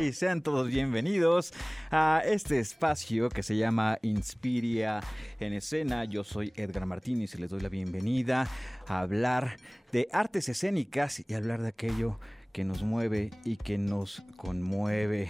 Y sean todos bienvenidos a este espacio que se llama Inspiria en escena. Yo soy Edgar Martínez y les doy la bienvenida a hablar de artes escénicas y hablar de aquello que nos mueve y que nos conmueve.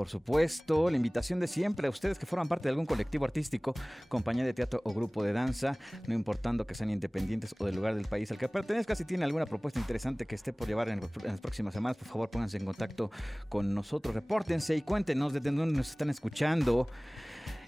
Por supuesto, la invitación de siempre a ustedes que forman parte de algún colectivo artístico, compañía de teatro o grupo de danza, no importando que sean independientes o del lugar del país al que pertenezca, si tienen alguna propuesta interesante que esté por llevar en, las próximas semanas, por favor pónganse en contacto con nosotros, repórtense y cuéntenos desde dónde nos están escuchando.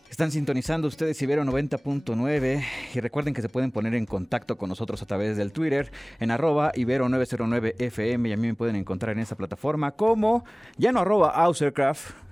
Están sintonizando ustedes Ibero 90.9 y recuerden que se pueden poner en contacto con nosotros a través del Twitter en arroba Ibero 909 FM y a mí me pueden encontrar en esa plataforma como ya no arroba Ausercraft.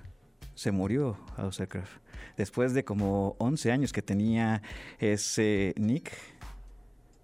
Se murió Ausercraft. Después de como 11 años que tenía ese nick,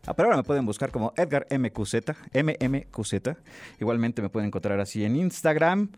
Ah, pero ahora me pueden buscar como Edgar MQZ, MMQZ. Igualmente me pueden encontrar así en Instagram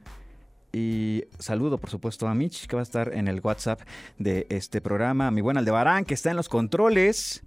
y saludo, por supuesto, a Mitch, que va a estar en el WhatsApp de este programa. A mi buen Aldebarán, que está en los controles.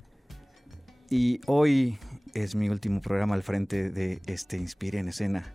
Y hoy es mi último programa al frente de este Inspire en Escena.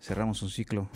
Cerramos un ciclo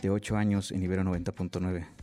de 8 años en Ibero 90.9.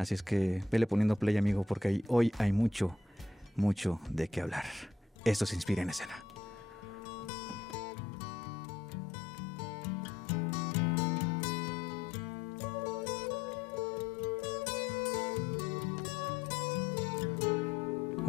Así es que vele poniendo play, amigo, porque hoy hay mucho, mucho de qué hablar. Esto se Inspire en Escena.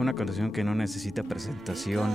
Una canción que no necesita presentación.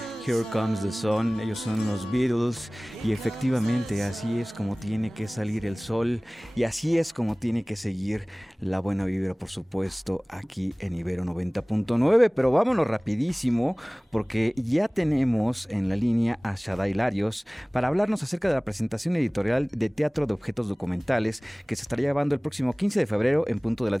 Here Comes the Sun, ellos son los Beatles y efectivamente así es como tiene que salir el sol y así es como tiene que seguir la buena vibra, por supuesto, aquí en Ibero 90.9. Pero vámonos rapidísimo porque ya tenemos en la línea a Shadai Larios para hablarnos acerca de la presentación editorial de Teatro de Objetos Documentales que se estará llevando el próximo 15 de febrero en punto de las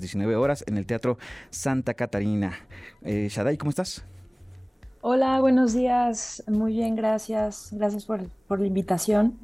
19 horas en el Teatro Santa Catarina. Eh, ¿cómo estás? Hola, buenos días. Muy bien, gracias. Gracias por, la invitación.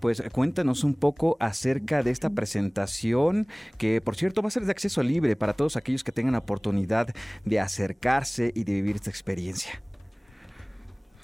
Pues cuéntanos un poco acerca de esta presentación, que por cierto va a ser de acceso libre para todos aquellos que tengan la oportunidad de acercarse y de vivir esta experiencia.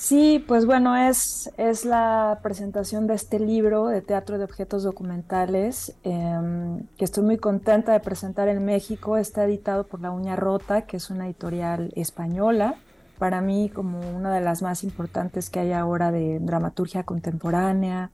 Sí, pues bueno, es, es la presentación de este libro de teatro de objetos documentales em, que estoy muy contenta de presentar en México. Está editado por La Uña Rota, que es una editorial española para mí como una de las más importantes que hay ahora de dramaturgia contemporánea.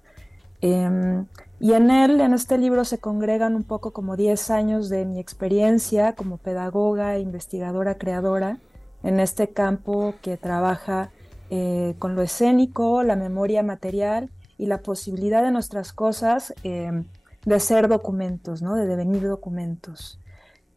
Em, y en él, en este libro, se congregan un poco como 10 años de mi experiencia como pedagoga, investigadora, creadora en este campo que trabaja eh, con lo escénico, la memoria material y la posibilidad de nuestras cosas em, de ser documentos, ¿no? de devenir documentos.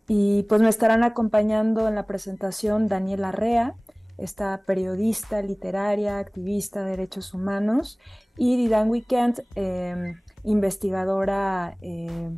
Y pues me estarán acompañando en la presentación Daniela Arrea, esta periodista literaria, activista de derechos humanos, y Didan Weekend, em, investigadora eh,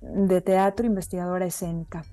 de teatro, investigadora escénica.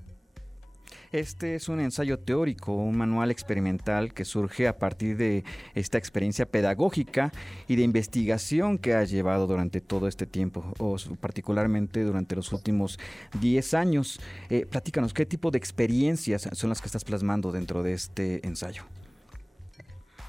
Este es un ensayo teórico, un manual experimental que surge a partir de esta experiencia pedagógica y de investigación que ha llevado durante todo este tiempo, o particularmente durante los últimos 10 años. Eh, platícanos, ¿qué tipo de experiencias son las que estás plasmando dentro de este ensayo?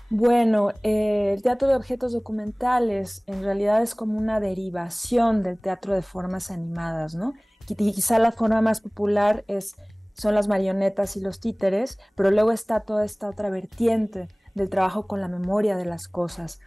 Bueno, eh, el teatro de objetos documentales en realidad es como una derivación del teatro de formas animadas, ¿no? Quizá la forma más popular es son las marionetas y los títeres, pero luego está toda esta otra vertiente del trabajo con la memoria de las cosas.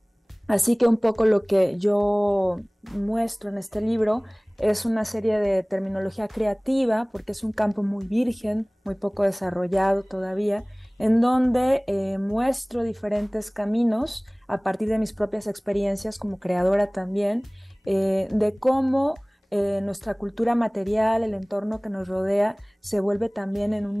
Así que un poco lo que yo muestro en este libro es una serie de terminología creativa, porque es un campo muy virgen, muy poco desarrollado todavía, en donde eh, muestro diferentes caminos a partir de mis propias experiencias como creadora también, eh, de cómo eh, nuestra cultura material, el entorno que nos rodea, se vuelve también en un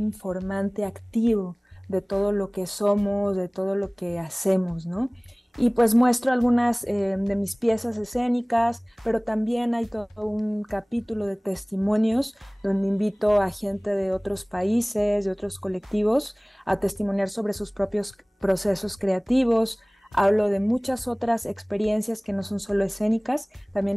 informante activo de todo lo que somos, de todo lo que hacemos, ¿no? y pues muestro algunas eh, de mis piezas escénicas, pero también hay todo un capítulo de testimonios donde invito a gente de otros países, de otros colectivos, a testimoniar sobre sus propios procesos creativos. Hablo de muchas otras experiencias que no son solo escénicas, también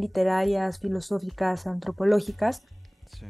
literarias, filosóficas, antropológicas,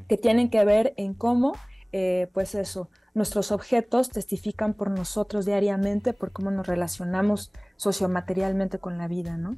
que tienen que ver en cómo, eh, pues eso, nuestros objetos testifican por nosotros diariamente, por cómo nos relacionamos sociomaterialmente con la vida, ¿no?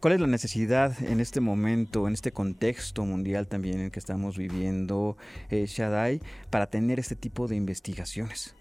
¿Cuál es la necesidad en este momento, en este contexto mundial también en el que estamos viviendo, eh, Shadai, para tener este tipo de investigaciones?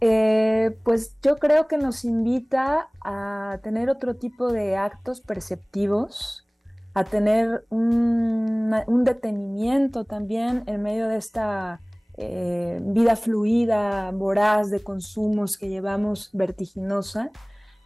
Eh, pues yo creo que nos invita a tener otro tipo de actos perceptivos a tener un, detenimiento también en medio de esta eh, vida fluida, voraz de consumos que llevamos vertiginosa.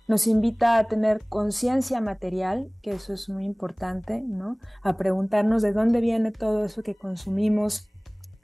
Nos invita a tener conciencia material, que eso es muy importante, ¿no? A preguntarnos de dónde viene todo eso que consumimos,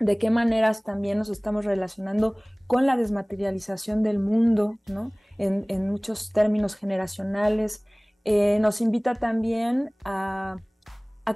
de qué maneras también nos estamos relacionando con la desmaterialización del mundo, ¿no? En, muchos términos generacionales, eh, nos invita también a,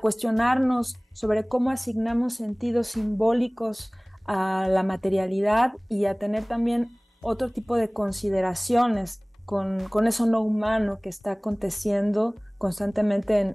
cuestionarnos sobre cómo asignamos sentidos simbólicos a la materialidad y a tener también otro tipo de consideraciones con, eso no humano que está aconteciendo constantemente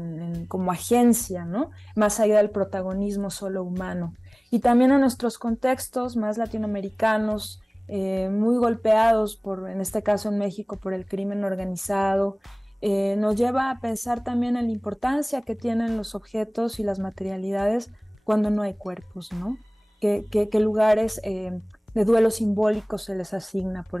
como agencia, ¿no? Más allá del protagonismo solo humano. Y también a nuestros contextos más latinoamericanos, eh, muy golpeados por, en este caso en México, por el crimen organizado eh, nos lleva a pensar también en la importancia que tienen los objetos y las materialidades cuando no hay cuerpos, ¿no? ¿Qué, lugares eh, de duelo simbólico se les asigna, por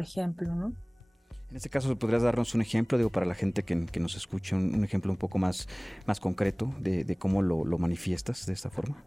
ejemplo, ¿no? En este caso, ¿podrías darnos un ejemplo, digo, para la gente que, nos escucha, un, ejemplo un poco más, más concreto de, cómo lo, manifiestas de esta forma?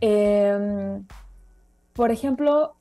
Em, por ejemplo,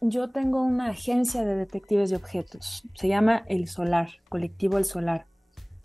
yo tengo una agencia de detectives de objetos. Se llama El Solar, Colectivo El Solar,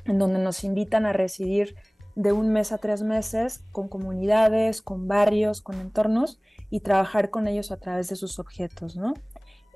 en donde nos invitan a residir de un mes a tres meses con comunidades, con barrios, con entornos y trabajar con ellos a través de sus objetos, ¿no?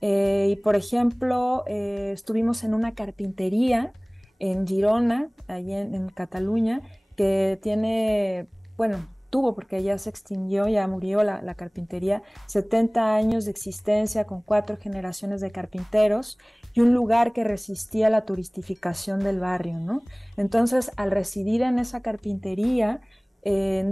Eh, y por ejemplo, eh, estuvimos en una carpintería en Girona, allí en Cataluña, que tiene, bueno, tuvo, porque ya se extinguió, ya murió la, carpintería, 70 años de existencia con cuatro generaciones de carpinteros y un lugar que resistía la turistificación del barrio, ¿no? Entonces, al residir en esa carpintería, eh, en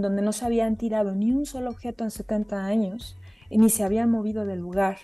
donde no se habían tirado ni un solo objeto en 70 años, ni se habían movido del lugar,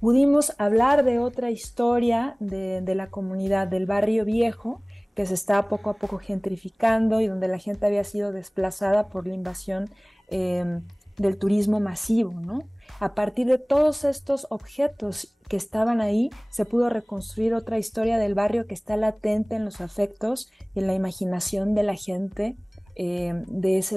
pudimos hablar de otra historia de, la comunidad del barrio viejo, que se está poco a poco gentrificando y donde la gente había sido desplazada por la invasión em, del turismo masivo, ¿no? A partir de todos estos objetos que estaban ahí, se pudo reconstruir otra historia del barrio que está latente en los afectos y en la imaginación de la gente em, de ese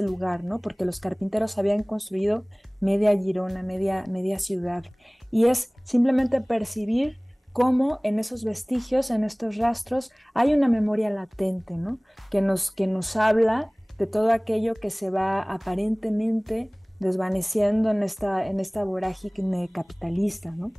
lugar, ¿no? Porque los carpinteros habían construido media Girona, media, media ciudad. Y es simplemente percibir cómo en esos vestigios, en estos rastros, hay una memoria latente, ¿no? Que nos, que nos habla de todo aquello que se va aparentemente desvaneciendo en esta, en esta vorágine capitalista, ¿no?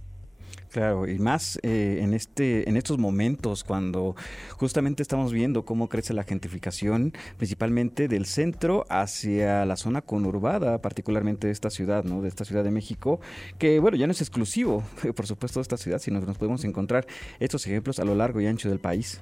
Claro, y más eh, en este, en estos momentos cuando justamente estamos viendo cómo crece la gentrificación, principalmente del centro hacia la zona conurbada, particularmente de esta ciudad, ¿no? De esta ciudad de México, que bueno, ya no es exclusivo, por supuesto, de esta ciudad, sino que nos podemos encontrar estos ejemplos a lo largo y ancho del país.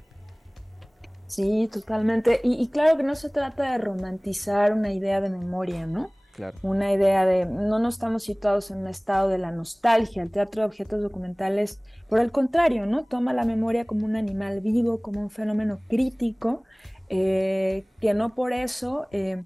Sí, totalmente. Y, y claro que no se trata de romantizar una idea de memoria, ¿no? Una idea de no nos estamos situados en un estado de la nostalgia. El teatro de objetos documentales, por el contrario, ¿no? Toma la memoria como un animal vivo, como un fenómeno crítico, eh, que no por eso eh,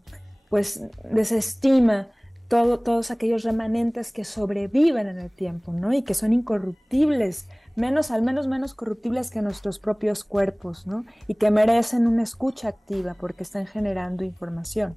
pues desestima todo, todos aquellos remanentes que sobreviven en el tiempo, ¿no? Y que son incorruptibles, menos, al menos menos corruptibles que nuestros propios cuerpos, ¿no? Y que merecen una escucha activa porque están generando información.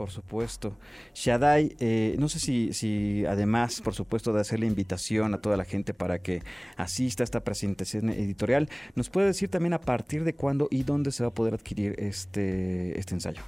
Por supuesto. Shadai, eh, no sé si, si además, por supuesto, de hacer la invitación a toda la gente para que asista a esta presentación editorial, nos puede decir también a partir de cuándo y dónde se va a poder adquirir este, este ensayo.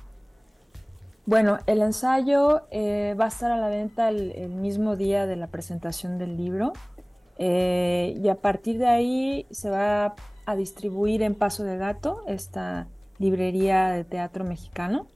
Bueno, el ensayo eh, va a estar a la venta el, mismo día de la presentación del libro. Eh, y a partir de ahí se va a distribuir en Paso de Gato, esta librería de teatro mexicano.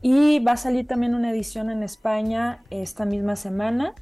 Y va a salir también una edición en España esta misma semana.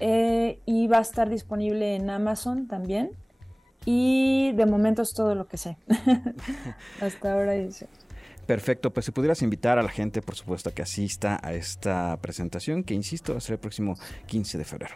Eh, y va a estar disponible en Amazon también. Y de momento es todo lo que sé. Hasta ahora dice. Perfecto, pues si pudieras invitar a la gente, por supuesto, a que asista a esta presentación, que insisto, va a ser el próximo 15 de febrero.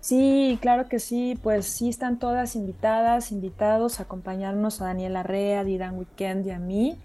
Sí, claro que sí, pues sí están todas invitadas, invitados a acompañarnos a Daniela Rea, a Didan Weekend y a mí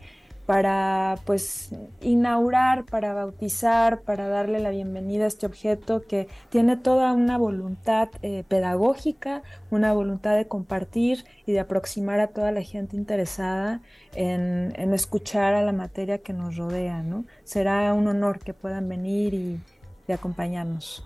para pues inaugurar, para bautizar, para darle la bienvenida a este objeto que tiene toda una voluntad eh, pedagógica, una voluntad de compartir y de aproximar a toda la gente interesada en, escuchar a la materia que nos rodea, ¿no? Será un honor que puedan venir y, y acompañarnos.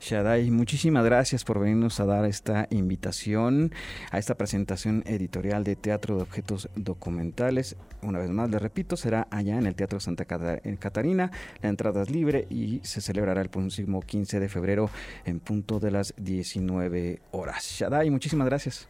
Shadai, muchísimas gracias por venirnos a dar esta invitación a esta presentación editorial de Teatro de Objetos Documentales. Una vez más, le repito, será allá en el Teatro Santa Catarina. La entrada es libre y se celebrará el próximo 15 de febrero en punto de las 19 horas. Shadai, muchísimas gracias.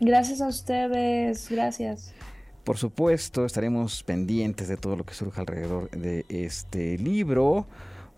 Gracias a ustedes, gracias. Por supuesto, estaremos pendientes de todo lo que surja alrededor de este libro.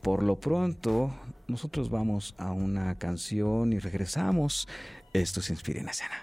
Por lo pronto, nosotros vamos a una canción y regresamos. Esto se inspira en escena.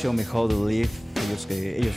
Show Me How to Live, ellos, que, ellos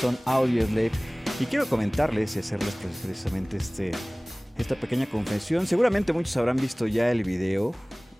son Audio Slave. Y quiero comentarles y hacerles precisamente este, esta pequeña confesión. Seguramente muchos habrán visto ya el video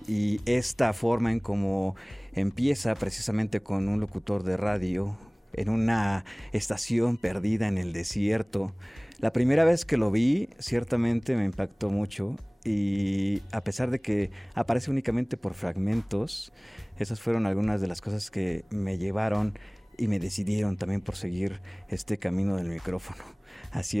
y esta forma en cómo empieza precisamente con un locutor de radio en una estación perdida en el desierto. La primera vez que lo vi, ciertamente me impactó mucho y a pesar de que aparece únicamente por fragmentos, esas fueron algunas de las cosas que me llevaron y me decidieron también por seguir este camino del micrófono. Así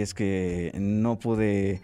es que no pude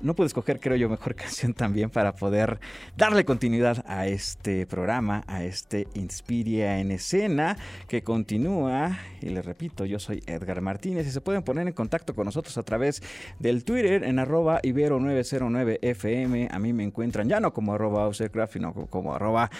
no pude escoger, creo yo, mejor canción también para poder darle continuidad a este programa, a este Inspiria en escena que continúa. Y les repito, yo soy Edgar Martínez y se pueden poner en contacto con nosotros a través del Twitter en arroba ibero909fm. A mí me encuentran ya no como arroba sino como arroba.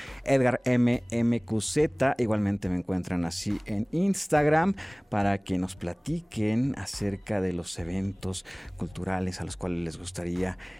Igualmente me encuentran así en Instagram para que nos platiquen acerca de los eventos culturales a los cuales les gustaría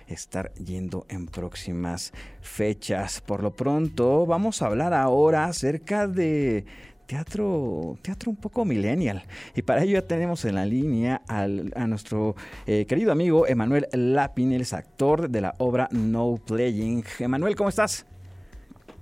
estar yendo en próximas fechas. Por lo pronto, vamos a hablar ahora acerca de teatro, teatro un poco millennial. Y para ello ya tenemos en la línea a nuestro eh, querido amigo Emanuel Lapin, el actor de la obra No Playing. Emanuel, ¿cómo estás?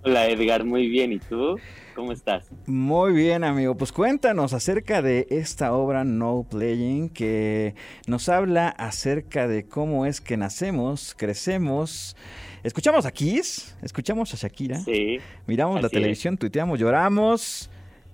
Hola Edgar, muy bien. ¿Y tú? ¿Cómo estás? Muy bien, amigo. Pues cuéntanos acerca de esta obra No Playing que nos habla acerca de cómo es que nacemos, crecemos. Escuchamos a Kiss, escuchamos a Shakira, sí, miramos la televisión, tuiteamos, lloramos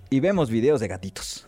y vemos videos de gatitos.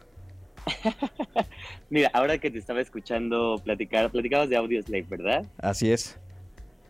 Mira, ahora que te estaba escuchando platicar, platicabas de Audio Slave, ¿verdad? Así es.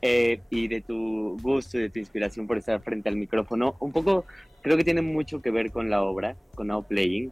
Eh, y de tu gusto y de tu inspiración por estar frente al micrófono. Un poco creo que tiene mucho que ver con la obra, con Now Playing,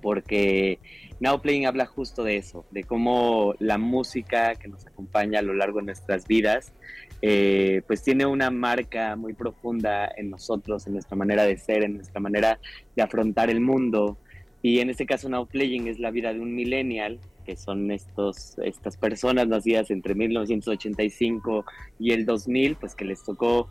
porque Now Playing habla justo de eso, de cómo la música que nos acompaña a lo largo de nuestras vidas, eh, pues tiene una marca muy profunda en nosotros, en nuestra manera de ser, en nuestra manera de afrontar el mundo. Y en este caso Now Playing es la vida de un millennial que son estos, estas personas nacidas entre 1985 y el 2000, pues que les tocó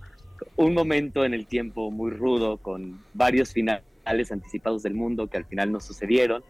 un momento en el tiempo muy rudo con varios finales anticipados del mundo que al final no sucedieron,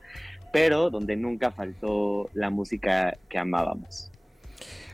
pero donde nunca faltó la música que amábamos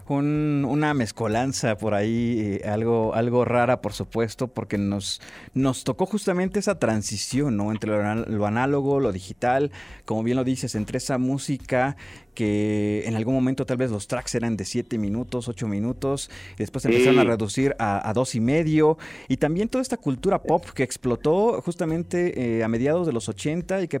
una mezcolanza por ahí, eh, algo, algo rara, por supuesto, porque nos, nos tocó justamente esa transición, ¿no? Entre lo, análogo, lo digital, como bien lo dices, entre esa música que en algún momento tal vez los tracks eran de 7 minutos, 8 minutos, y después empezaron a reducir a, a, dos y medio, y también toda esta cultura pop que explotó justamente eh, a mediados de los 80 y que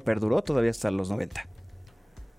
perduró todavía hasta los 90.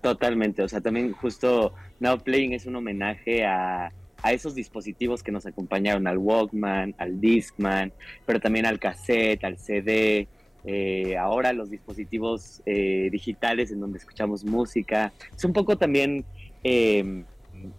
Totalmente, o sea, también justo Now Playing es un homenaje a, esos dispositivos que nos acompañaron, al Walkman, al Discman, pero también al cassette, al CD, eh, ahora los dispositivos eh, digitales en donde escuchamos música. Es un poco también em,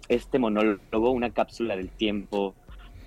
este monólogo, una cápsula del tiempo,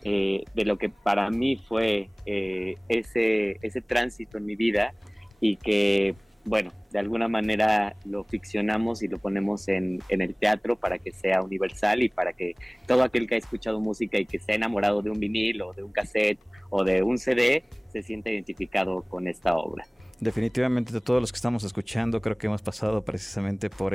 eh, de lo que para mí fue ese, ese tránsito en mi vida y que, bueno, de alguna manera lo ficcionamos y lo ponemos en, el teatro para que sea universal y para que todo aquel que ha escuchado música y que se ha enamorado de un vinil o de un cassette o de un CD se sienta identificado con esta obra. Definitivamente de todos los que estamos escuchando creo que hemos pasado precisamente por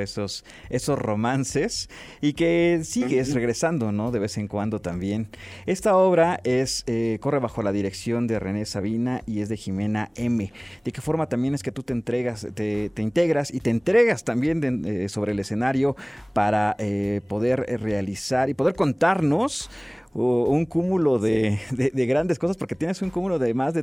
esos, esos romances y que sigues regresando, ¿no? De vez en cuando también. Esta obra es eh, corre bajo la dirección de René Sabina y es de Jimena M. ¿De qué forma también es que tú te entregas, te, integras y te entregas también eh, sobre el escenario para eh, poder realizar y poder contarnos un cúmulo de, grandes cosas, porque tienes un cúmulo de más de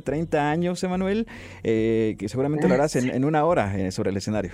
30 años, Emanuel, eh, que seguramente lo harás en, una hora eh, sobre el escenario.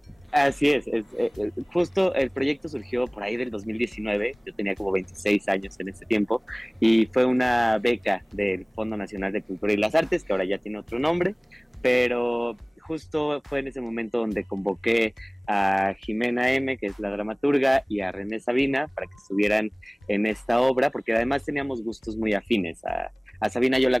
Así es, eh, justo el proyecto surgió por ahí del 2019, yo tenía como 26 años en ese tiempo, y fue una beca del Fondo Nacional de Cultura y las Artes, que ahora ya tiene otro nombre, pero justo fue en ese momento donde convoqué a Jimena M, que es la dramaturga, y a René Sabina para que estuvieran en esta obra, porque además teníamos gustos muy afines. A, Sabina yo la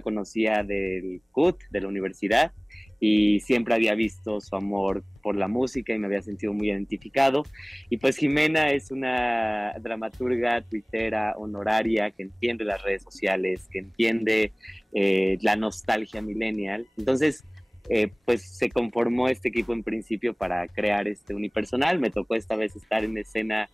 conocía del CUT, de la universidad, y siempre había visto su amor por la música y me había sentido muy identificado. Y pues Jimena es una dramaturga, tuitera, honoraria, que entiende las redes sociales, que entiende eh, la nostalgia millennial. Entonces, eh, pues se conformó este equipo en principio para crear este unipersonal. Me tocó esta vez estar en escena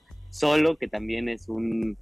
solo, que también es un,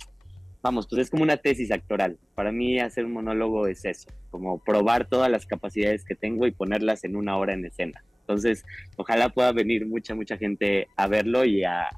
vamos, pues es como una tesis actoral. Para mí hacer un monólogo es eso, como probar todas las capacidades que tengo y ponerlas en una hora en escena. Entonces, ojalá pueda venir mucha, mucha gente a verlo y a,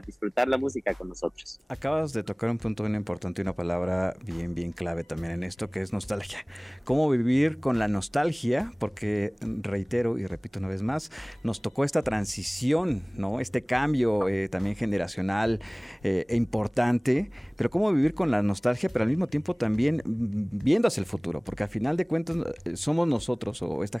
disfrutar la música con nosotros. Acabas de tocar un punto bien importante y una palabra bien, bien clave también en esto, que es nostalgia. ¿Cómo vivir con la nostalgia? Porque, reitero y repito una vez más, nos tocó esta transición, ¿no? Este cambio eh, también generacional eh, e importante, pero cómo vivir con la nostalgia, pero al mismo tiempo también viendo hacia el futuro, porque al final de cuentas eh, somos nosotros o esta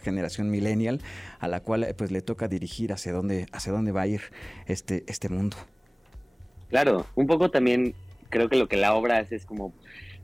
generación millennial a la cual pues le toca dirigir hacia dónde, hacia dónde va a ir este, este mundo. Claro, un poco también creo que lo que la obra hace es como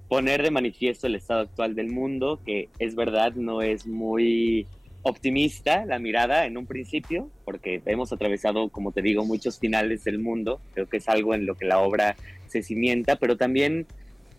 poner de manifiesto el estado actual del mundo, que es verdad, no es muy optimista la mirada en un principio, porque hemos atravesado, como te digo, muchos finales del mundo, creo que es algo en lo que la obra se cimienta, pero también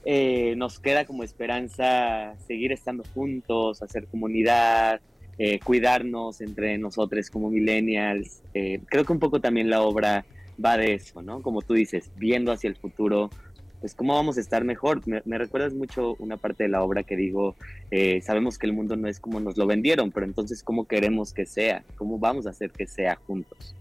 eh, nos queda como esperanza seguir estando juntos, hacer comunidad, eh, cuidarnos entre nosotros como millennials. Eh, creo que un poco también la obra va de eso, ¿no? Como tú dices, viendo hacia el futuro, pues cómo vamos a estar mejor. Me, recuerdas mucho una parte de la obra que digo, eh, sabemos que el mundo no es como nos lo vendieron, pero entonces cómo queremos que sea, cómo vamos a hacer que sea juntos.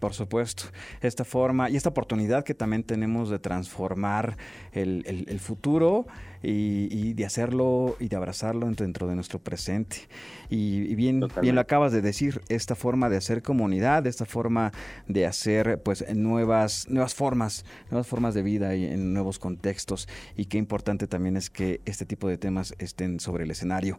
Por supuesto, esta forma y esta oportunidad que también tenemos de transformar el, futuro y, de hacerlo y de abrazarlo dentro de nuestro presente. Y, bien, bien lo acabas de decir, esta forma de hacer comunidad, esta forma de hacer pues nuevas, nuevas formas, nuevas formas de vida y en nuevos contextos. Y qué importante también es que este tipo de temas estén sobre el escenario.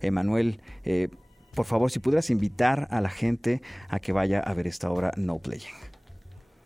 Emanuel, eh, por favor, si pudieras invitar a la gente a que vaya a ver esta obra No Playing.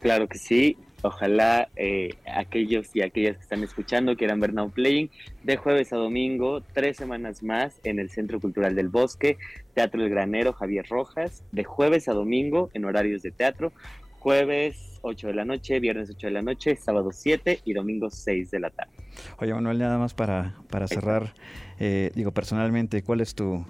Claro que sí. Ojalá eh, aquellos y aquellas que están escuchando quieran ver No Playing de jueves a domingo, tres semanas más en el Centro Cultural del Bosque, Teatro El Granero Javier Rojas, de jueves a domingo en horarios de teatro, jueves 8 de la noche, viernes 8 de la noche, sábado 7 y domingo 6 de la tarde. Oye Manuel, nada más para, para cerrar, eh, digo personalmente, ¿cuál es tu,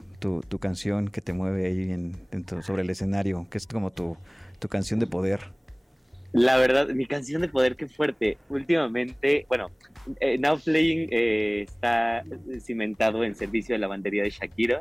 tu, tu, canción que te mueve ahí en, sobre el escenario? ¿Qué es como tu, tu canción de poder? La verdad, mi canción de poder, qué fuerte. Últimamente, bueno, eh, Now Playing eh, está cimentado en servicio de la bandería de Shakira,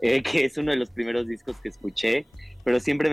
que es uno de los primeros discos que escuché, pero siempre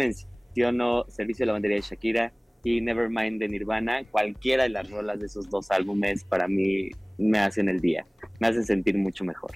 Servicio de la bandería de Shakira, y Nevermind de Nirvana, cualquiera de las rolas de esos dos álbumes para mí me hacen el día, me hacen sentir mucho mejor.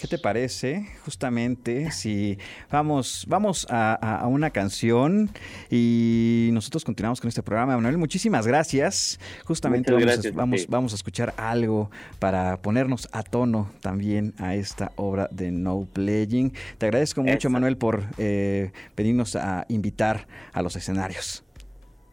¿Qué te parece justamente si vamos, vamos a, una canción y nosotros continuamos con este programa? Manuel, muchísimas gracias. Justamente vamos, a, vamos, vamos, a escuchar algo para ponernos a tono también a esta obra de No Playing. Te agradezco mucho, Manuel, por eh, venirnos a invitar a los escenarios.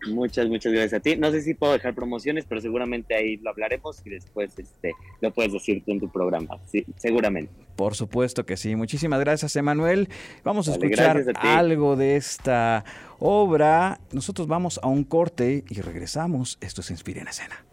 Muchas, muchas gracias a ti. No sé si puedo dejar promociones, pero seguramente ahí lo hablaremos y después este, lo puedes decir tú en tu programa. Sí, seguramente. Por supuesto que sí. Muchísimas gracias, Emanuel. Vamos a escuchar algo de esta obra. Nosotros vamos a un corte y regresamos. Esto se Inspira en Escena.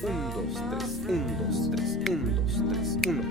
Un, dos, tres, un, dos, tres, un, dos, tres, uno.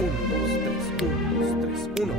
Un, dos, tres, un, dos, tres, uno.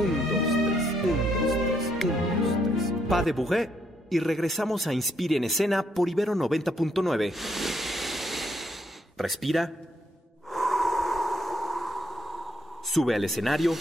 Un, dos, tres, un, dos, tres, un, dos, tres. Pa de Bourget y regresamos a Inspire en Escena por Ibero 90.9. Respira. Sube al escenario.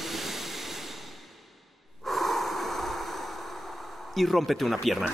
Y rómpete una pierna.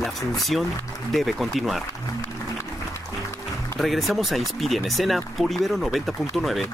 La función debe continuar. Regresamos a Inspire en Escena por Ibero 90.9.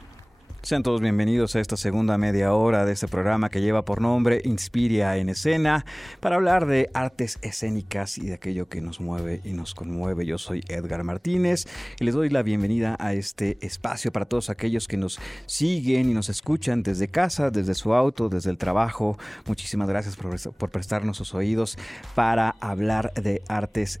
Sean todos bienvenidos a esta segunda media hora de este programa que lleva por nombre Inspiria en Escena para hablar de artes escénicas y de aquello que nos mueve y nos conmueve. Yo soy Edgar Martínez y les doy la bienvenida a este espacio para todos aquellos que nos siguen y nos escuchan desde casa, desde su auto, desde el trabajo. Muchísimas gracias por, por prestarnos sus oídos para hablar de artes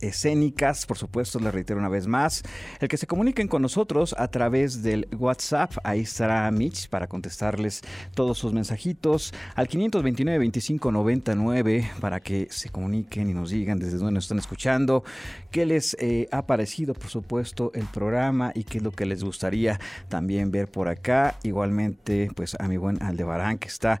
escénicas. Por supuesto, les reitero una vez más, el que se comuniquen con nosotros a través del WhatsApp, ahí estará Mitch para contestarles todos sus mensajitos al 529 25 99 para que se comuniquen y nos digan desde dónde nos están escuchando, qué les eh, ha parecido, por supuesto, el programa y qué es lo que les gustaría también ver por acá. Igualmente, pues a mi buen Aldebarán que está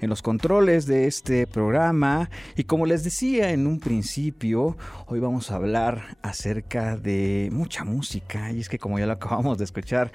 en los controles de este programa. Y como les decía en un principio, hoy vamos a hablar acerca de mucha música. Y es que como ya lo acabamos de escuchar,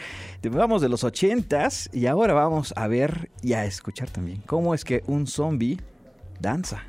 vamos de los ochentas y ahora vamos a ver y a escuchar también cómo es que un zombie danza.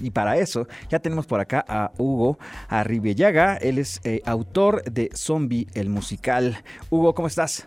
Y para eso ya tenemos por acá a Hugo Arribellaga. Él es eh, autor de Zombie el musical. Hugo, ¿cómo estás?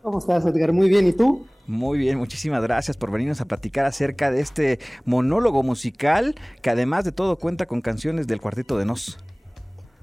¿Cómo estás, Edgar? Muy bien, ¿y tú? Muy bien, muchísimas gracias por venirnos a platicar acerca de este monólogo musical que además de todo cuenta con canciones del Cuarteto de Nos.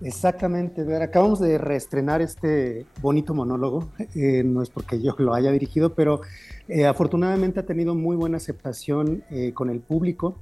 Exactamente, acabamos de reestrenar este bonito monólogo, eh, no es porque yo lo haya dirigido, pero eh, afortunadamente ha tenido muy buena aceptación eh, con el público.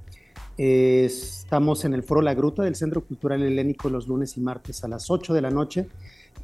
estamos en el Foro La Gruta del Centro Cultural Helénico los lunes y martes a las 8 de la noche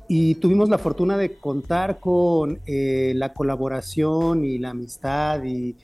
y tuvimos la fortuna de contar con la colaboración y la amistad y,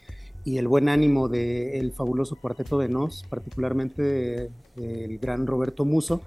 el buen ánimo del fabuloso cuarteto de Nos, particularmente del gran Roberto Muso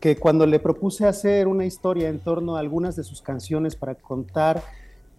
que cuando le propuse hacer una historia en torno a algunas de sus canciones para contar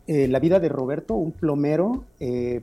eh, la vida de Roberto, un plomero eh,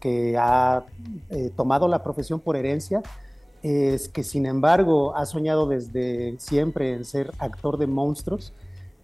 que ha eh, tomado la profesión por herencia, es que sin embargo ha soñado desde siempre en ser actor de monstruos.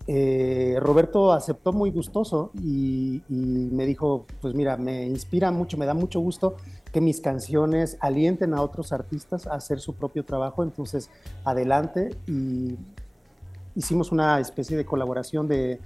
Roberto aceptó muy gustoso y, y, me dijo, pues mira, me inspira mucho, me da mucho gusto que mis canciones alienten a otros artistas a hacer su propio trabajo. Entonces, adelante y hicimos una especie de colaboración de,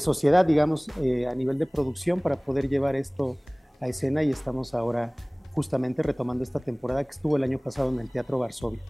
sociedad, digamos, eh, a nivel de producción para poder llevar esto a escena y estamos ahora justamente retomando esta temporada que estuvo el año pasado en el Teatro Varsovia.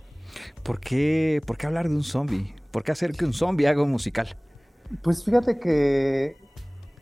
¿Por qué, ¿Por qué hablar de un zombie? ¿Por qué hacer que un zombie haga un musical? Pues fíjate que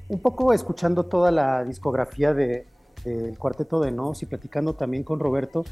un poco escuchando toda la discografía de, el Cuarteto de Nos y platicando también con Roberto,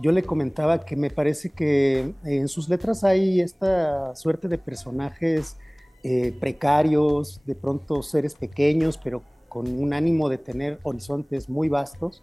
yo le comentaba que me parece que en sus letras hay esta suerte de personajes eh, precarios, de pronto seres pequeños, pero con un ánimo de tener horizontes muy vastos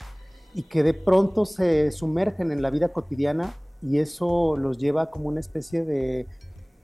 y que de pronto se sumergen en la vida cotidiana y eso los lleva como una especie de,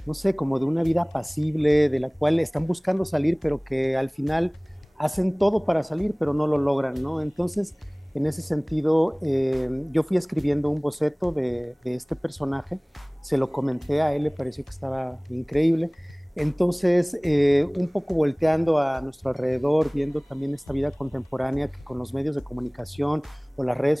no sé, como de una vida pasible, de la cual están buscando salir, pero que al final hacen todo para salir, pero no lo logran, ¿no? Entonces, en ese sentido, eh, yo fui escribiendo un boceto de, este personaje, se lo comenté a él, le pareció que estaba increíble. Entonces, eh, un poco volteando a nuestro alrededor, viendo también esta vida contemporánea que con los medios de comunicación o las redes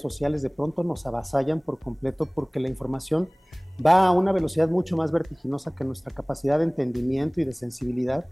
sociales de pronto nos avasallan por completo porque la información va a una velocidad mucho más vertiginosa que nuestra capacidad de entendimiento y de sensibilidad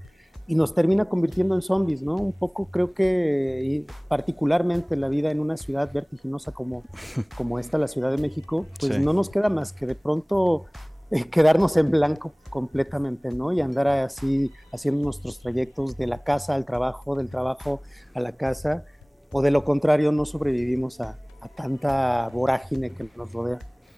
y nos termina convirtiendo en zombies, ¿no? Un poco creo que, particularmente la vida en una ciudad vertiginosa como, como esta, la Ciudad de México, pues no nos queda más que de pronto eh, quedarnos en blanco completamente, ¿no? Y andar así haciendo nuestros trayectos de la casa al trabajo, del trabajo a la casa, o de lo contrario no sobrevivimos a tanta vorágine que nos rodea.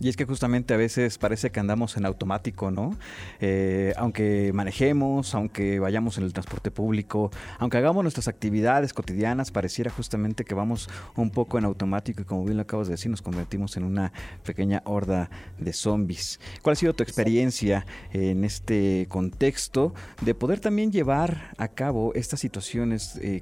Y es que justamente a veces parece que andamos en automático, ¿no? Eh, aunque manejemos, aunque vayamos en el transporte público, aunque hagamos nuestras actividades cotidianas, pareciera justamente que vamos un poco en automático y como bien lo acabas de decir, nos convertimos en una pequeña horda de zombies. ¿Cuál ha sido tu experiencia en este contexto de poder también llevar a cabo estas situaciones eh,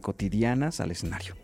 cotidianas al escenario?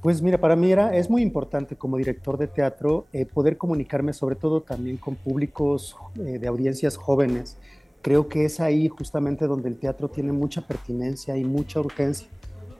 Pues mira, para mí era, es muy importante como director de teatro eh, poder comunicarme sobre todo también con públicos eh, de audiencias jóvenes. Creo que es ahí justamente donde el teatro tiene mucha pertinencia y mucha urgencia.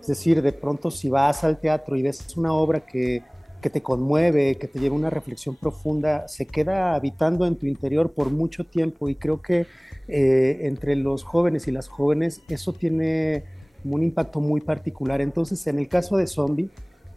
Es decir, de pronto si vas al teatro y ves una obra que, que te conmueve, que te lleva a una reflexión profunda, se queda habitando en tu interior por mucho tiempo y creo que eh, entre los jóvenes y las jóvenes eso tiene un impacto muy particular. Entonces, en el caso de Zombie,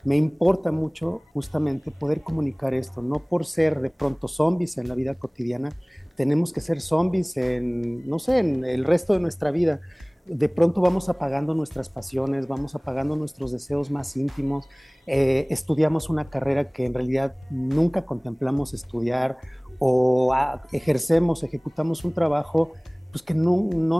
me importa mucho justamente poder comunicar esto, no por ser de pronto zombies en la vida cotidiana, tenemos que ser zombies en, no sé, en el resto de nuestra vida. De pronto vamos apagando nuestras pasiones, vamos apagando nuestros deseos más íntimos, eh, estudiamos una carrera que en realidad nunca contemplamos estudiar o ah, ejercemos, ejecutamos un trabajo pues que no, no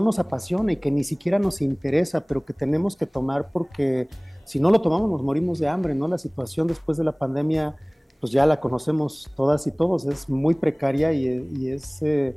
nos apasiona y que ni siquiera nos interesa, pero que tenemos que tomar porque si no lo tomamos nos morimos de hambre, ¿no? La situación después de la pandemia, pues ya la conocemos todas y todos, es muy precaria y, es eh,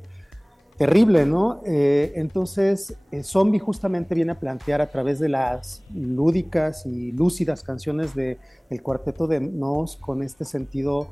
terrible, ¿no? Eh, entonces, eh, Zombie justamente viene a plantear a través de las lúdicas y lúcidas canciones de, del cuarteto de Nos, con este sentido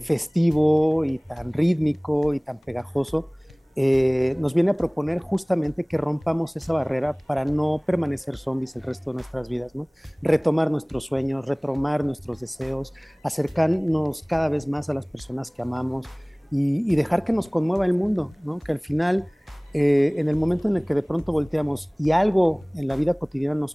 festivo y tan rítmico y tan pegajoso, eh, nos viene a proponer justamente que rompamos esa barrera para no permanecer zombies el resto de nuestras vidas, ¿no? Retomar nuestros sueños, retomar nuestros deseos, acercarnos cada vez más a las personas que amamos y, dejar que nos conmueva el mundo, ¿no? Que al final, eh, en el momento en el que de pronto volteamos y algo en la vida cotidiana nos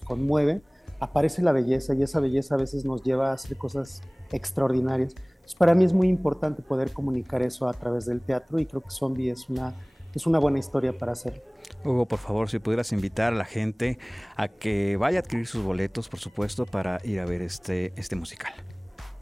conmueve, aparece la belleza y esa belleza a veces nos lleva a hacer cosas extraordinarias. para mí es muy importante poder comunicar eso a través del teatro y creo que Zombie es una es una buena historia para hacer. Hugo, por favor, si pudieras invitar a la gente a que vaya a adquirir sus boletos, por supuesto, para ir a ver este, este musical.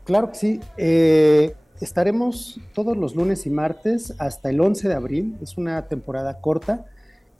Claro que sí. Eh, estaremos todos los lunes y martes hasta el 11 de abril. Es una temporada corta.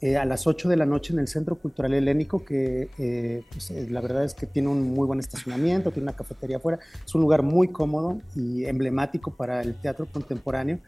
Eh, a las 8 de la noche en el Centro Cultural Helénico, que eh, pues, la verdad es que tiene un muy buen estacionamiento, tiene una cafetería afuera, es un lugar muy cómodo y emblemático para el teatro contemporáneo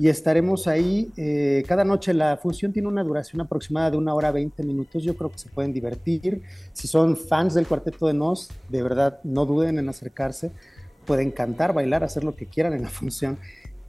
y estaremos ahí eh, cada noche. La función tiene una duración aproximada de una hora 20 minutos. Yo creo que se pueden divertir. Si son fans del Cuarteto de Nos, de verdad no duden en acercarse. Pueden cantar, bailar, hacer lo que quieran en la función.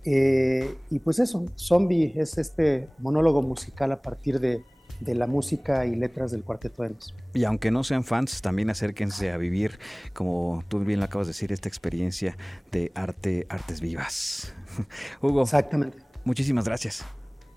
Eh, y pues eso, Zombie es este monólogo musical a partir de, de la música y letras del Cuarteto de Nos. Y aunque no sean fans, también acérquense a vivir, como tú bien lo acabas de decir, esta experiencia de arte, artes vivas. Hugo. Exactamente. Muchísimas gracias.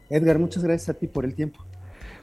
Edgar, muchas gracias a ti por el tiempo.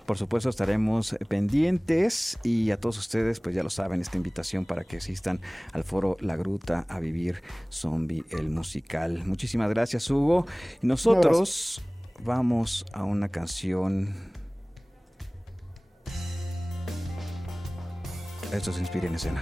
Por supuesto estaremos pendientes y a todos ustedes pues ya lo saben esta invitación para que asistan al foro La Gruta a vivir Zombie el musical. Muchísimas gracias Hugo. Y nosotros vamos a una canción Esto se inspira en escena.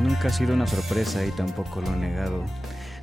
Nunca ha sido una sorpresa y tampoco lo he negado.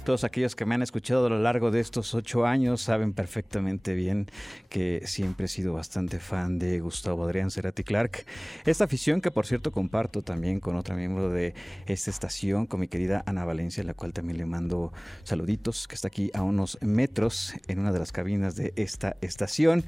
Todos aquellos que me han escuchado a lo largo de estos ocho años saben perfectamente bien que siempre he sido bastante fan de Gustavo Adrián Cerati Clark. Esta afición que por cierto comparto también con otra miembro de esta estación, con mi querida Ana Valencia, la cual también le mando saluditos, que está aquí a unos metros en una de las cabinas de esta estación.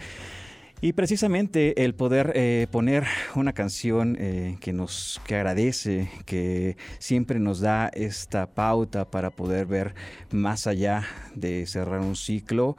Y precisamente el poder eh, poner una canción eh, que nos que agradece, que siempre nos da esta pauta para poder ver más allá de cerrar un ciclo,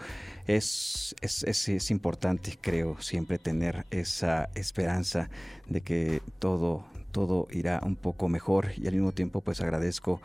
es, es, es, importante, creo, siempre tener esa esperanza de que todo, todo irá un poco mejor. Y al mismo tiempo pues agradezco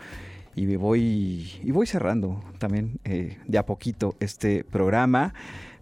y voy, y voy cerrando también eh, de a poquito este programa.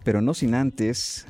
Pero no sin antes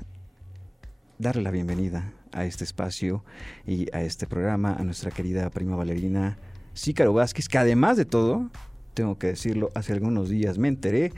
darle la bienvenida a este espacio y a este programa a nuestra querida prima bailarina Cícaro Vázquez, que además de todo tengo que decirlo, hace algunos días me enteré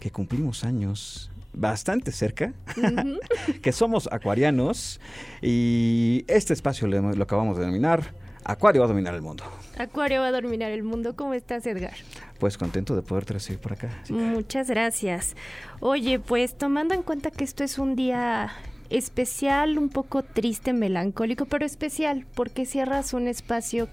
que cumplimos años bastante cerca, que somos acuarianos y este espacio lo, lo acabamos de denominar Acuario va a dominar el mundo. Acuario va a dominar el mundo. ¿Cómo estás, Edgar? Pues contento de poderte recibir por acá. Muchas gracias. Oye, pues tomando en cuenta que esto es un día especial, un poco triste, melancólico, pero especial porque cierras un espacio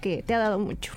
que te ha dado mucho.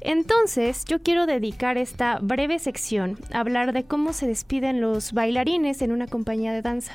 Entonces, yo quiero dedicar esta breve sección a hablar de cómo se despiden los bailarines en una compañía de danza.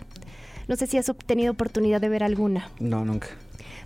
No sé si has obtenido oportunidad de ver alguna. No, nunca.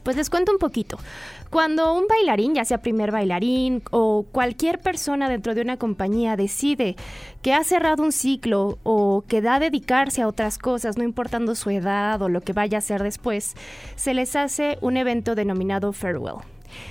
Pues les cuento un poquito. Cuando un bailarín, ya sea primer bailarín o cualquier persona dentro de una compañía decide que ha cerrado un ciclo o que da a dedicarse a otras cosas, no importando su edad o lo que vaya a hacer después, se les hace un evento denominado farewell.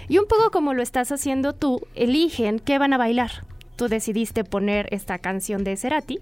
Y un poco como lo estás haciendo tú, eligen qué van a bailar. Tú decidiste poner esta canción de Cerati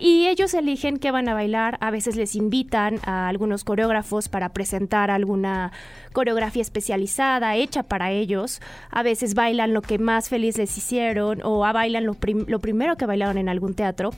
y ellos eligen qué van a bailar, a veces les invitan a algunos coreógrafos para presentar alguna coreografía especializada hecha para ellos, a veces bailan lo que más feliz les hicieron o bailan lo, lo primero que bailaron en algún teatro.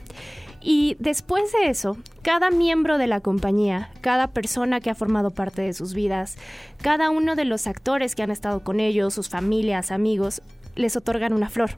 Y después de eso, cada miembro de la compañía, cada persona que ha formado parte de sus vidas, cada uno de los actores que han estado con ellos, sus familias, amigos, les otorgan una flor.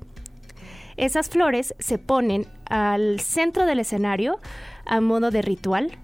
Esas flores se ponen al centro del escenario a modo de ritual,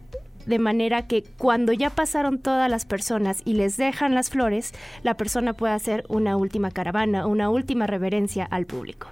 de manera que cuando ya pasaron todas las personas y les dejan las flores, la persona puede hacer una última caravana, una última reverencia al público.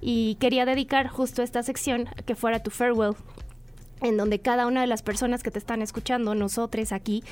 Y quería dedicar justo esta sección que fuera tu farewell en donde cada una de las personas que te están escuchando, nosotros aquí,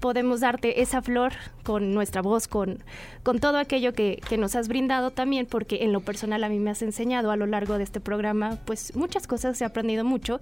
podemos darte esa flor con nuestra voz, con, con todo aquello que, que, nos has brindado también, porque en lo personal a mí me has enseñado a lo largo de este programa, pues muchas cosas, he aprendido mucho,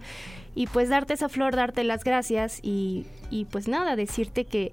y pues darte esa flor, darte las gracias y, y pues nada, decirte que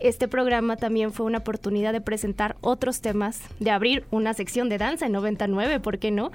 este programa también fue una oportunidad de presentar otros temas, de abrir una sección de danza en 99, ¿por qué no?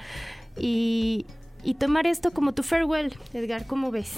Y, y tomar esto como tu farewell. Edgar, ¿cómo ves?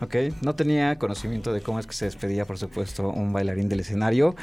Ok, no tenía conocimiento de cómo es que se despedía, por supuesto, un bailarín del escenario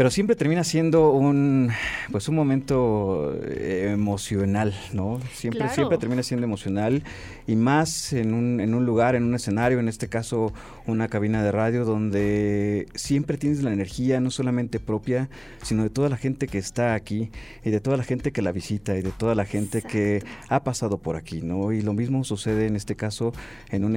pero siempre termina siendo un pues un momento eh, emocional, ¿no? Siempre, siempre termina siendo emocional y más en un, en un lugar, en un escenario, en este caso una cabina de radio donde siempre tienes la energía no solamente propia, sino de toda la gente que está aquí y de toda la gente que la visita y de toda la gente que ha pasado por aquí, ¿no? Y lo mismo sucede en este caso en un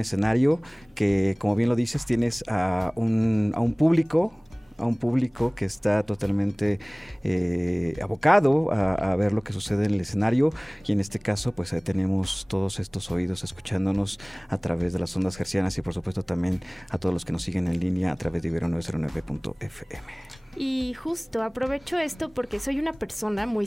escenario que, como bien lo dices, tienes a un, a un público a un público que está totalmente eh, abocado a, ver lo que sucede en el escenario y en este caso pues tenemos todos estos oídos escuchándonos a través de las ondas gercianas y por supuesto también a todos los que nos siguen en línea a través de ibero909.fm. Y justo aprovecho esto porque soy una persona muy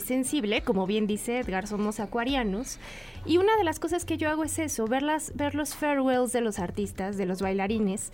sensible, como bien dice Edgar, somos acuarianos. Y una de las cosas que yo hago es eso, ver, ver los farewells de los artistas, de los bailarines,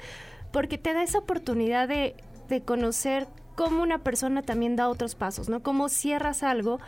porque te da esa oportunidad de de conocer cómo una persona también da otros pasos, ¿no? Cómo cierras algo.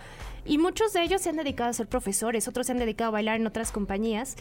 Y muchos de ellos se han dedicado a ser profesores, otros se han dedicado a bailar en otras compañías,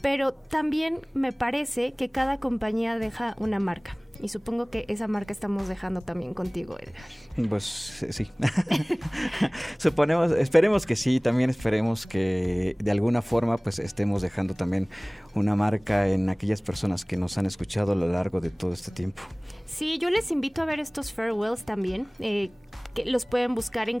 pero también me parece que cada compañía deja una marca. Y supongo que esa marca estamos dejando también contigo, Edgar. Pues sí. Suponemos, esperemos que sí, también esperemos que de alguna forma pues estemos dejando también una marca en aquellas personas que nos han escuchado a lo largo de todo este tiempo. Sí, yo les invito a ver estos farewells también. Eh, que los pueden buscar en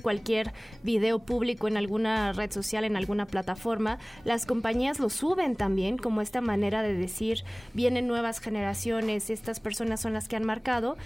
cualquier video público, en alguna red social, en alguna plataforma. Las compañías lo suben también como esta manera de decir, vienen nuevas generaciones, estas personas son las que han marcado.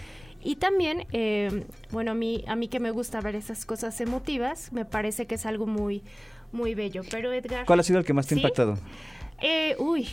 Y también, eh, bueno, a mí, a mí que me gusta ver esas cosas emotivas, me parece que es algo muy, muy bello. Pero Edgar... ¿Cuál ha sido el que más te ha impactado? Eh, uy,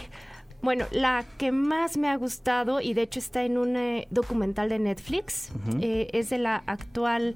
bueno, la que más me ha gustado, y de hecho está en un eh, documental de Netflix, eh, es de la actual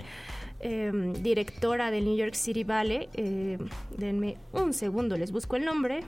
em, directora del New York City Ballet. Eh, denme un segundo, les busco el nombre.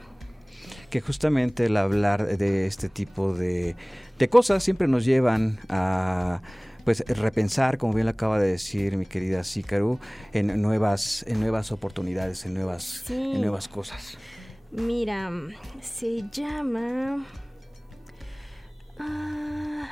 Que justamente el hablar de este tipo de, cosas siempre nos llevan a pues repensar, como bien lo acaba de decir mi querida Sícaro, en nuevas, en nuevas oportunidades, en nuevas, en nuevas cosas. Mira, se llama... Ah,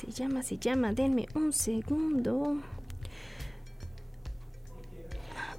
se llama, se llama, denme un segundo.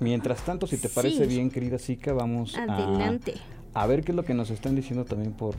Mientras tanto, si te parece bien, querida Zika, vamos Adelante. A, ver qué es lo que nos están diciendo también por,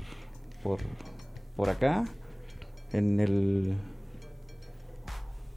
por, por acá, en el,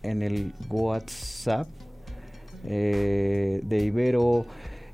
en el WhatsApp eh, de Ibero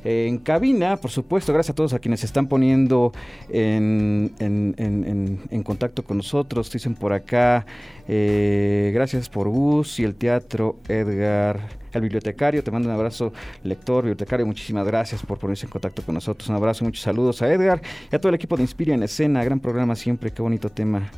en cabina, por supuesto, gracias a todos a quienes se están poniendo en, en, contacto con nosotros. Dicen por acá, eh, gracias por Gus y el teatro, Edgar, el bibliotecario. Te mando un abrazo, lector, bibliotecario. Muchísimas gracias por ponerse en contacto con nosotros. Un abrazo, muchos saludos a Edgar y a todo el equipo de Inspira en Escena. Gran programa siempre, qué bonito tema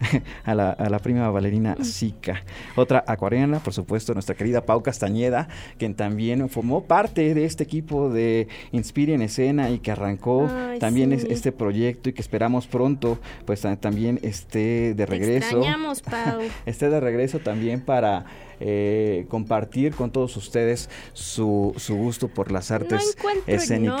a, la, a la prima bailarina Zika. Otra acuariana, por supuesto, nuestra querida Pau Castañeda, quien también formó parte de este equipo de Inspire en Escena y que arrancó también este proyecto y que esperamos pronto, pues también esté de regreso. extrañamos, Pau. esté de regreso también para eh, compartir con todos ustedes su, su, gusto por las artes no encuentro escénicas.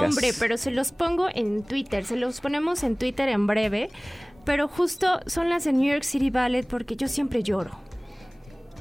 El nombre, pero se los pongo en Twitter, se los ponemos en Twitter en breve pero justo son las de New York City Ballet porque yo siempre lloro.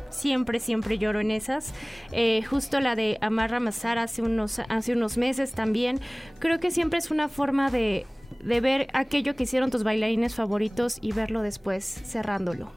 Siempre, siempre lloro en esas. Eh, justo la de Amarra Mazar hace unos, hace unos meses también. Creo que siempre es una forma de, de ver aquello que hicieron tus bailarines favoritos y verlo después cerrándolo.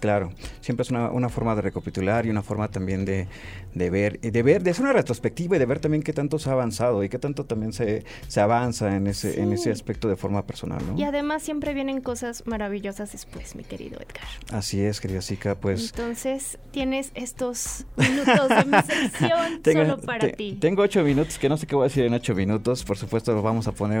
Claro, siempre es una, una, forma de recapitular y una forma también de, de, ver, de ver, de hacer una retrospectiva y de ver también qué tanto se ha avanzado y qué tanto también se, se avanza en ese, en ese aspecto de forma personal, ¿no? Y además siempre vienen cosas maravillosas después, mi querido Edgar. Así es, querida Zika, pues. Entonces tienes estos minutos de mi sección solo para ti. Tengo ocho minutos, que no sé qué voy a decir en ocho minutos. Por supuesto, vamos a poner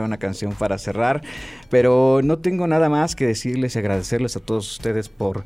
una canción para cerrar, pero no tengo nada más que decirles y agradecerles a todos ustedes por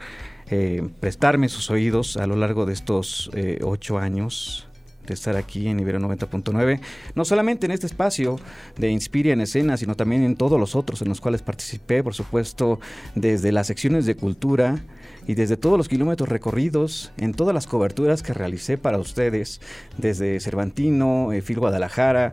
eh, prestarme sus oídos a lo largo de estos eh, ocho años de estar aquí en Ibero 90.9, no solamente en este espacio de Inspira en Escena, sino también en todos los otros en los cuales participé, por supuesto, desde las secciones de cultura y desde todos los kilómetros recorridos, en todas las coberturas que realicé para ustedes, desde Cervantino, eh, Fil Guadalajara,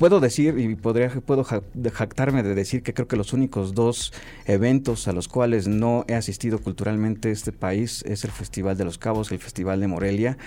puedo decir y podría, puedo jactarme de decir que creo que los únicos dos eventos a los cuales no he asistido culturalmente este país es el Festival de los Cabos, el Festival de Morelia.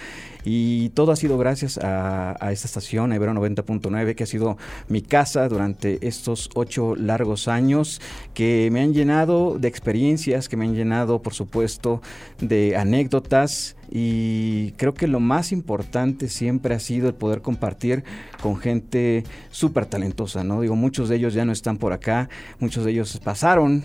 Y todo ha sido gracias a, esta estación, a Ibero 90.9, que ha sido mi casa durante estos ocho largos años, que me han llenado de experiencias, que me han llenado, por supuesto, de anécdotas y creo que lo más importante siempre ha sido el poder compartir con gente súper talentosa, ¿no? Digo, muchos de ellos ya no están por acá, muchos de ellos pasaron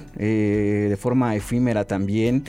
eh, de forma efímera también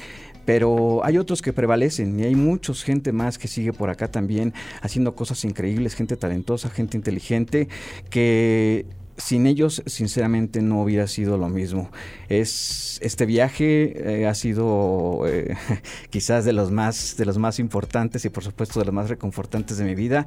pero hay otros que prevalecen y hay mucha gente más que sigue por acá también haciendo cosas increíbles, gente talentosa, gente inteligente que sin ellos, sinceramente, no hubiera sido lo mismo. Es, este viaje eh, ha sido eh, quizás de los, más, de los más importantes y, por supuesto, de los más reconfortantes de mi vida.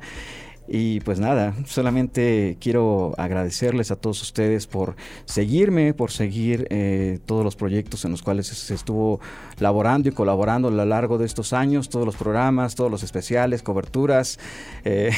Y pues nada, solamente quiero agradecerles a todos ustedes por seguirme, por seguir eh, todos los proyectos en los cuales se estuvo laborando y colaborando a lo largo de estos años, todos los programas, todos los especiales, coberturas, eh,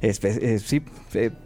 eh, sí,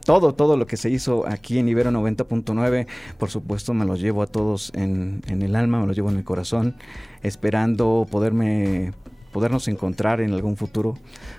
todo, todo lo que se hizo aquí en Ibero 90.9, por supuesto me los llevo a todos en, en el alma, me los llevo en el corazón, esperando poderme podernos encontrar en algún futuro,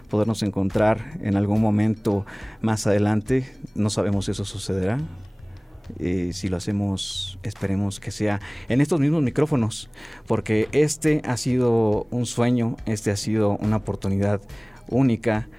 podernos encontrar en algún momento más adelante. No sabemos si eso sucederá. Eh, si lo hacemos, esperemos que sea en estos mismos micrófonos, porque este ha sido un sueño, este ha sido una oportunidad única.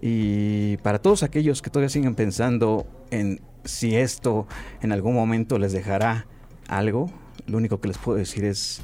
Y para todos aquellos que todavía siguen pensando en si esto en algún momento les dejará algo, lo único que les puedo decir es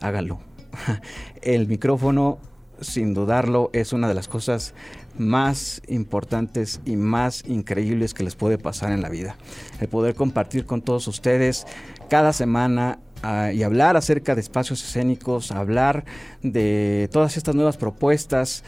hágalo. El micrófono sin dudarlo, es una de las cosas más importantes y más increíbles que les puede pasar en la vida. El poder compartir con todos ustedes cada semana ah, y hablar acerca de espacios escénicos, hablar de todas estas nuevas propuestas.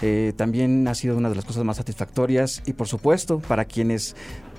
Eh, también ha sido una de las cosas más satisfactorias y por supuesto para quienes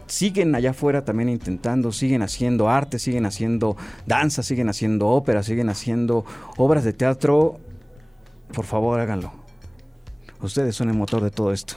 siguen allá afuera también intentando, siguen haciendo arte, siguen haciendo danza, siguen haciendo ópera, siguen haciendo obras de teatro, por favor háganlo. Ustedes son el motor de todo esto.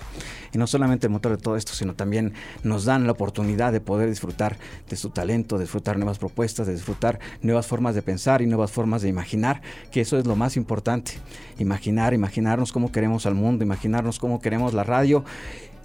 Y no solamente el motor de todo esto, sino también nos dan la oportunidad de poder disfrutar de su talento, de disfrutar nuevas propuestas, de disfrutar nuevas formas de pensar y nuevas formas de imaginar, que eso es lo más importante. Imaginar, imaginarnos cómo queremos al mundo, imaginarnos cómo queremos la radio,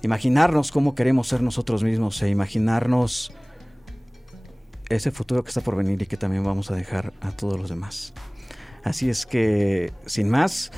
imaginarnos cómo queremos ser nosotros mismos e imaginarnos ese futuro que está por venir y que también vamos a dejar a todos los demás. Así es que, sin más,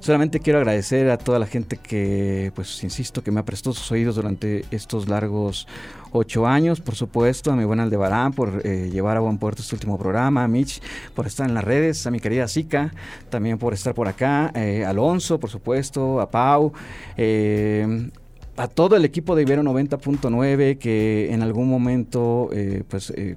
solamente quiero agradecer a toda la gente que, pues, insisto, que me ha prestado sus oídos durante estos largos ocho años, por supuesto, a mi buen Aldebarán por eh, llevar a buen puerto este último programa, a Mitch por estar en las redes, a mi querida Zika también por estar por acá, eh, Alonso, por supuesto, a Pau, eh, a todo el equipo de Ibero 90.9 que en algún momento eh, pues eh,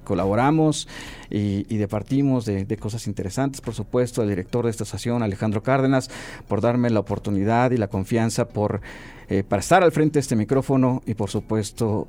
colaboramos y, departimos de, cosas interesantes, por supuesto, al director de esta estación, Alejandro Cárdenas, por darme la oportunidad y la confianza por eh, para estar al frente de este micrófono y por supuesto,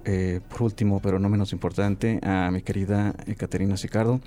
por último, pero no menos importante, a mi querida Caterina Sicardo,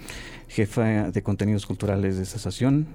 jefa de contenidos culturales de esta estación,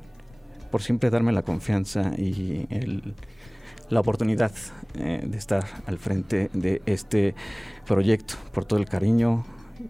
por siempre darme la confianza y el la oportunidad eh, de estar al frente de este proyecto, por todo el cariño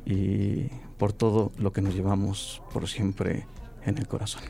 y por todo lo que nos llevamos por siempre en el corazón.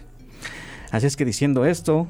Así es que diciendo esto,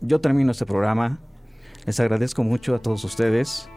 yo termino este programa. Les agradezco mucho a todos ustedes.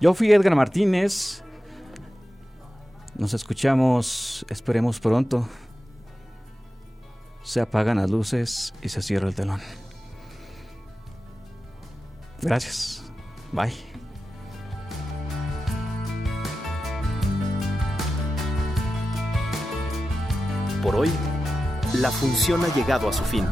Yo fui Edgar Martínez. Nos escuchamos, esperemos pronto. Se apagan las luces y se cierra el telón. Gracias. Bye. Por hoy, la función ha llegado a su fin.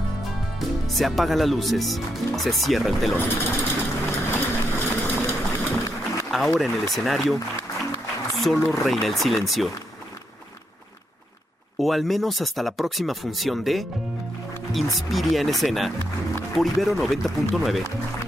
Se apagan las luces, se cierra el telón. Ahora en el escenario, solo reina el silencio. O al menos hasta la próxima función de Inspiria en escena por Ibero 90.9.